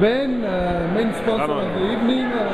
Ben, uh, main sponsor of the evening. Uh,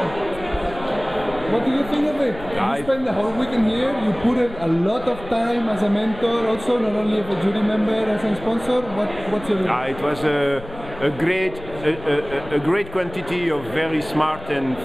what do you think of it? I- You spend the whole weekend here. You put in a lot of time as a mentor, also not only as a jury member, as a sponsor. What, what's your? Uh, it was a, a great a, a, a great quantity of very smart and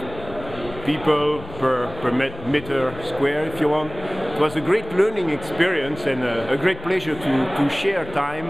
people per, per meter square if you want. It was a great learning experience and a, a great pleasure to, to share time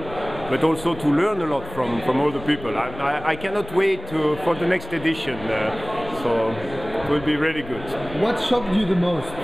but also to learn a lot from, from all the people. I, I, I cannot wait to, for the next edition uh, so it will be really good. What shocked you the most?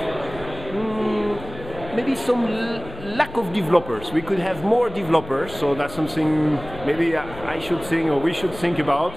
maybe some l- lack of developers. We could have more developers, so that's something maybe I I should think or we should think about.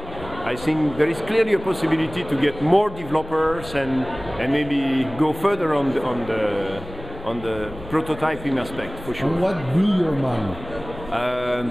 I think there is clearly a possibility to get more developers and and maybe go further on the on the on the prototyping aspect for sure. What blew your mind? Um,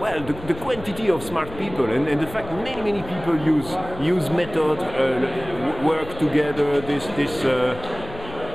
well, the, the quantity of smart people and, and the fact many many people use use method, uh, work together. This this uh,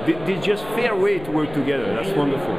thi- this just fair way to work together. That's wonderful.